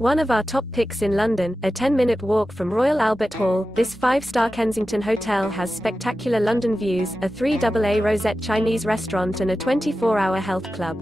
One of our top picks in London, a 10 minute walk from Royal Albert Hall, this 5 star Kensington hotel has spectacular London views, a 3AA Rosette Chinese restaurant, and a 24 hour health club.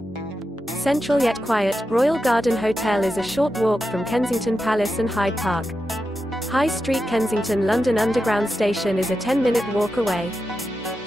Central yet quiet, Royal Garden Hotel is a short walk from Kensington Palace and Hyde Park. High Street Kensington London Underground Station is a 10 minute walk away.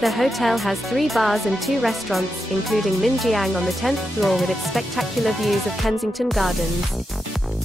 The hotel has three bars and two restaurants, including Min Jiang on the 10th floor with its spectacular views of Kensington Gardens.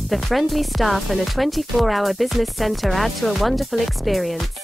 The friendly staff and a 24-hour business center add to a wonderful experience.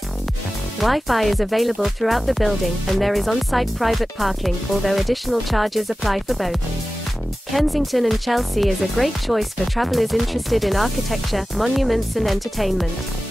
Wi-Fi is available throughout the building, and there is on-site private parking, although additional charges apply for both. Kensington and Chelsea is a great choice for travelers interested in architecture, monuments and entertainment.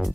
Do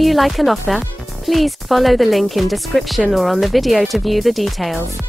you like an offer? Please follow the link in description or on the video to view the details.